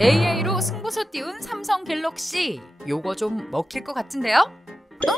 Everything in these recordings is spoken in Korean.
AI로 승부수 띄운 삼성 갤럭시 요거 좀 먹힐 것 같은데요? 어?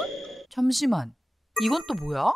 잠시만 이건 또 뭐야?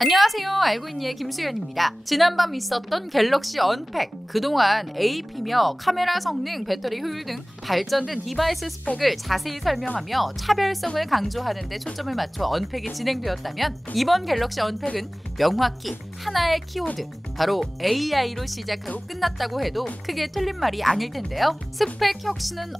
안녕하세요. 알고 있니의 김수현입니다. 지난밤 있었던 갤럭시 언팩. 그동안 AP며 카메라 성능, 배터리 효율 등 발전된 device 스펙을 자세히 설명하며 차별성을 강조하는 데 초점을 맞춰 언팩이 진행되었다면 이번 갤럭시 언팩은 명확히 하나의 키워드, 바로 AI로 시작하고 끝났다고 해도 크게 틀린 말이 아닐 텐데요. 스펙 혁신은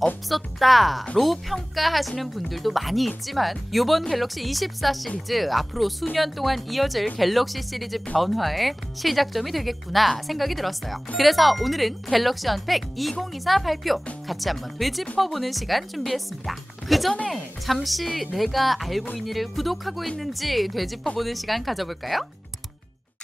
없었다로 평가하시는 분들도 많이 있지만 이번 갤럭시 24 시리즈 앞으로 수년 동안 이어질 갤럭시 시리즈 변화의 시작점이 되겠구나 생각이 들었어요. 그래서 오늘은 갤럭시 언팩 2024 발표 같이 한번 되짚어보는 시간 준비했습니다. 그 전에 잠시 내가 알고 있니를 구독하고 있는지 되짚어보는 시간 가져볼까요?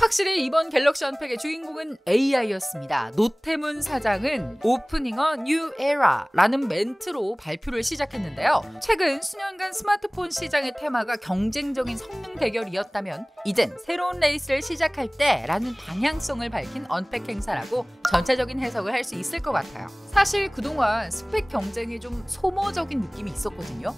확실히 이번 갤럭시 언팩의 주인공은 AI였습니다. 노태문 사장은 opening a new era라는 멘트로 발표를 시작했는데요. 최근 수년간 스마트폰 시장의 테마가 경쟁적인 성능 대결이었다면 이젠 새로운 레이스를 시작할 때라는 방향성을 밝힌 언팩 행사라고 전체적인 해석을 할 수 있을 것 같아요. 사실 그동안 스펙 경쟁이 좀 소모적인 느낌이 있었거든요.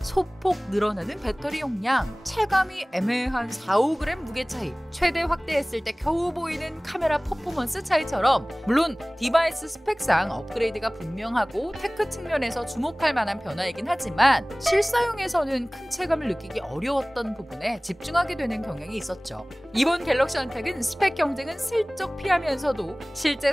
소폭 늘어나는 배터리 용량, 체감이 애매한 4, 5g 무게 차이, 최대 확대했 을 때 겨우 보이는 카메라 퍼포먼스 차이처럼 물론 device 스펙상 업그레이드가 분명하고 tech 측면에서 주목할 만한 변화이긴 하지만 실사용에서는 큰 체감을 느끼기 어려웠던 부분에 집중하게 되는 경향이 있었죠. 이번 갤럭시 언팩은 스펙 경쟁은 슬쩍 피하면서도 실제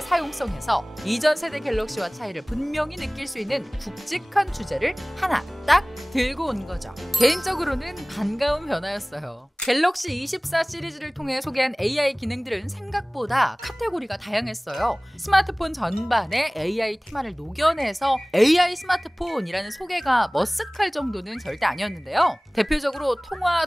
사용성에서 이전 세대 갤럭시와 차이를 분명히 느낄 수 있는 굵직한 주제를 하나 딱 들고 온 거죠. 개인적으로는 반가운 변화였어요. 갤럭시 24 시리즈를 통해 소개한 AI 기능들은 생각보다 카테고리가 다양했어요. 스마트폰 전반에 AI 테마를 녹여내서 AI 스마트폰이라는 소개가 머쓱할 정도는 절대 아니었는데요. 대표적으로 통화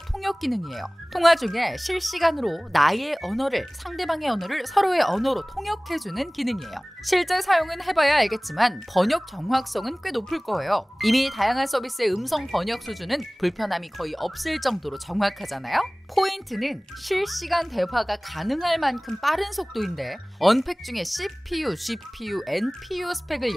통역 기능이에요. 통화 중에 실시간으로 나의 언어를 상대방의 언어를 서로의 언어로 통역해주는 기능이에요. 실제 사용은 해봐야 알겠지만 번역 정확성은 꽤 높을 거예요. 이미 다양한 서비스의 음성 번역 수준은 불편함이 거의 없을 정도로 정확하잖아요. 포인트는 실시간 대화가 가능할 만큼 빠른 속도인데 언팩 중에 CPU, GPU, NPU 스펙을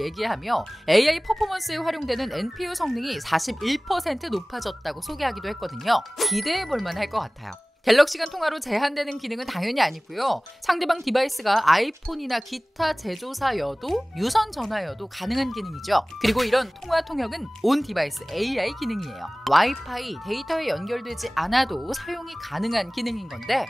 얘기하며 AI 퍼포먼스에 활용되는 NPU 성능이 41% 높아졌다고 소개하기도 했거든요. 기대해 볼 만할 것 같아요. 갤럭시 간 통화로 제한되는 기능은 당연히 아니고요. 상대방 device가 아이폰이나 기타 제조사여도 유선 전화여도 가능한 기능이죠. 그리고 이런 통화 통역은 on device AI 기능이에요. 와이파이 데이터에 연결되지 않아도 사용이 가능한 기능인 건데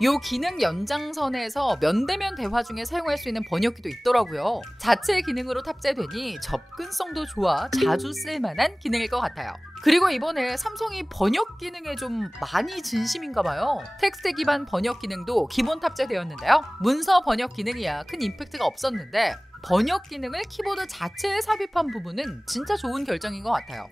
이 기능 연장선에서 면대면 대화 중에 사용할 수 있는 번역기도 있더라고요. 자체 기능으로 탑재되니 접근성도 좋아 자주 쓸만한 기능일 것 같아요. 그리고 이번에 삼성이 번역 기능에 좀 많이 진심인가 봐요. 텍스트 기반 번역 기능도 기본 탑재되었는데요. 문서 번역 기능이야 큰 임팩트가 없었는데 번역 기능을 키보드 자체에 삽입한 부분은 진짜 좋은 결정인 것 같아요.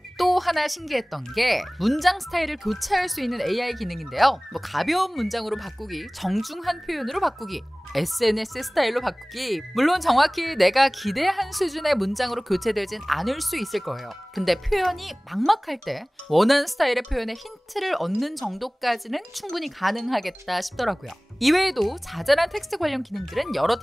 또 하나 신기했던 게 문장 스타일을 교체할 수 있는 AI 기능인데요. 뭐 가벼운 문장으로 바꾸기, 정중한 표현으로 바꾸기, SNS 스타일로 바꾸기 물론 정확히 내가 기대한 수준의 문장으로 교체되진 않을 수 있을 거예요. 근데 표현이 막막할 때 원하는 스타일의 표현에 힌트를 얻는 정도까지는 충분히 가능하겠다 싶더라고요. 이외에도 자잘한 텍스트 관련 기능들은 여럿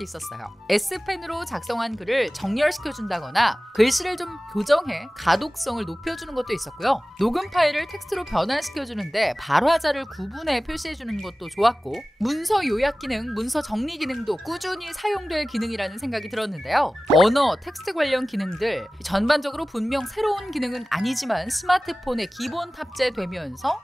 있었어요. S펜으로 작성한 글을 정렬시켜준다거나 글씨를 좀 교정해 가독성을 높여주는 것도 있었고요. 녹음 파일을 텍스트로 변환시켜주는데 발화자를 구분해 표시해주는 것도 좋았고 문서 요약 기능, 문서 정리 기능도 꾸준히 사용될 기능이라는 생각이 들었는데요. 언어, 텍스트 관련 기능들 전반적으로 분명 새로운 기능은 아니지만 스마트폰에 기본 탑재되면서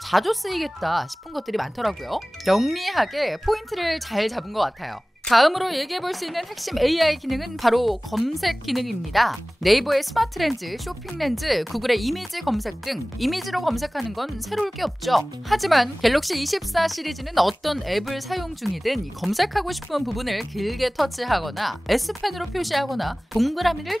자주 쓰이겠다 싶은 것들이 많더라고요. 영리하게 포인트 를 잘 잡은 것 같아요. 다음으로 얘기해 볼 수 있는 핵심 AI 기능은 바로 검색 기능입니다. 네이버의 스마트 렌즈, 쇼핑 렌즈, 구글의 이미지 검색 등 이미지로 검색하는 건 새로울 게 없죠. 하지만 갤럭시 24 시리즈는 어떤 앱을 사용 중이든 검색하고 싶은 부분을 길게 터치하거나 S펜으로 표시하거나 동그라미를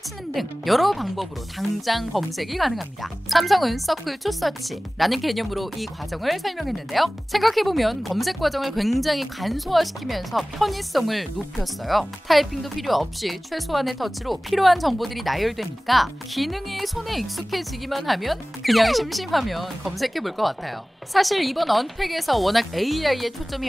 치는 등 여러 방법으로 당장 검색이 가능합니다. 삼성은 circle to search라는 개념으로 이 과정을 설명했는데요. 생각해보면 검색 과정을 굉장히 간소화시키면서 편의성을 성능을 높였어요. 타이핑도 필요 없이 최소한의 터치로 필요한 정보들이 나열되니까 기능이 손에 익숙해지기만 하면 그냥 심심하면 검색해 볼 것 같아요. 사실 이번 언팩에서 워낙 AI에 초점이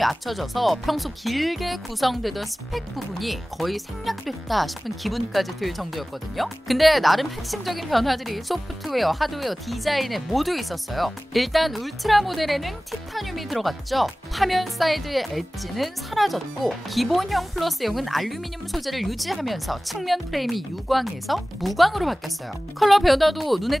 맞춰져서 평소 길게 구성되던 스펙 부분이 거의 생략됐다 싶은 기분까지 들 정도였거든요. 근데 나름 핵심적인 변화들이 소프트웨어, 하드웨어, 디자인에 모두 있었어요. 일단 울트라 모델에는 티타늄이 들어갔죠. 화면 사이드의 엣지는 사라졌고 기본형 플러스형은 알루미늄 소재를 유지하면서 측면 프레임이 유광에서 무광으로 바뀌었어요. 컬러 변화도 눈에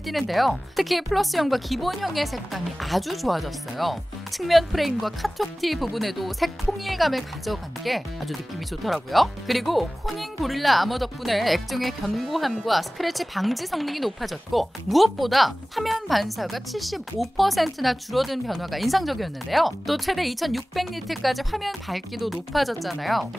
띄는데요. 특히 플러스형과 기본형의 색감이 아주 좋아졌어요. 측면 프레임과 카툭튀 부분에도 색 통일감을 가져간 게 아주 느낌이 좋더라고요. 그리고 코닝 고릴라 아머 덕분에 액정의 견고함과 스크래치 방지 성능이 높아졌고 무엇보다 화면 반사가 75%나 줄어든 변화가 인상적이었는데요. 또 최대 2600니트까지 화면 밝기도 높아졌잖아요.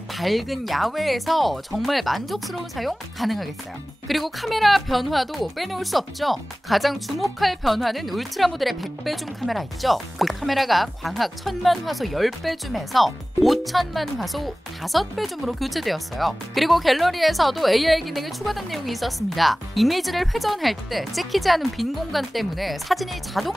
밝은 야외에서 정말 만족스러운 사용 가능하겠어요. 그리고 카메라 변화도 빼놓을 수 없죠. 가장 주목할 변화는 울트라 모델의 100배 줌 카메라 있죠. 그 카메라가 광학 1000만 화소 10배 줌에서 5000만 화소 5배 줌으로 교체되었어요. 그리고 갤러리에서도 AI 기능이 추가된 내용이 있었습니다. 이미지를 회전할 때 찍히지 않은 빈 공간 때문에 사진이 자동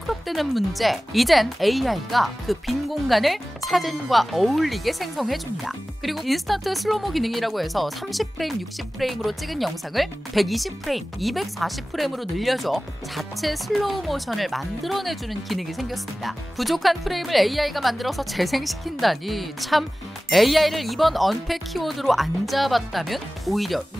크롭되는 문제. 이젠 AI가 그 빈 공간을 사진과 어울리게 생성해줍니다. 그리고 instant slow-mo 기능이라고 해서 30프레임, 60프레임으로 찍은 영상을 120프레임, 240프레임으로 늘려줘 자체 슬로우 모션을 만들어내주는 기능이 생겼습니다. 부족한 프레임을 AI가 만들어서 재생시킨다니 참 AI를 이번 언팩 키워드로 안 잡았다면 오히려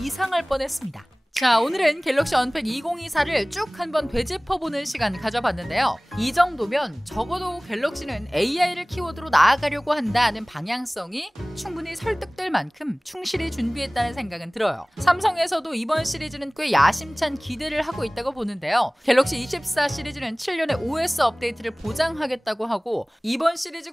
이상할 뻔했습니다. 자, 오늘은 갤럭시 언팩 2024를 쭉 한번 되짚어보는 시간 가져봤는데요. 이 정도면 적어도 갤럭시는 AI를 키워드로 나아가려고 한다는 방향성이 충분히 설득될 만큼 충실히 준비했다는 생각은 들어요. 삼성에서도 이번 시리즈는 꽤 야심찬 기대를 하고 있다고 보는데요. 갤럭시 24 시리즈는 7년의 OS 업데이트를 보장하겠다고 하고 이번 시리즈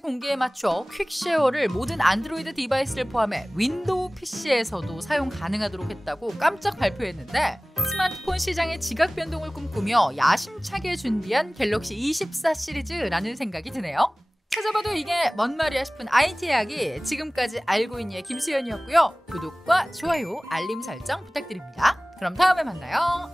공개에 맞춰 Quick Share를 모든 안드로이드 디바이스를 포함해 윈도우 PC에서도 사용 가능하도록 했다고 깜짝 발표했는데 있는데 스마트폰 시장의 지각 변동을 꿈꾸며 야심차게 준비한 갤럭시 24 시리즈라는 생각이 드네요. 찾아봐도 이게 뭔 말이야 싶은 IT 이야기 지금까지 알고 있니의 김수현이었고요. 구독과 좋아요, 알림 설정 부탁드립니다. 그럼 다음에 만나요.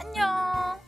안녕.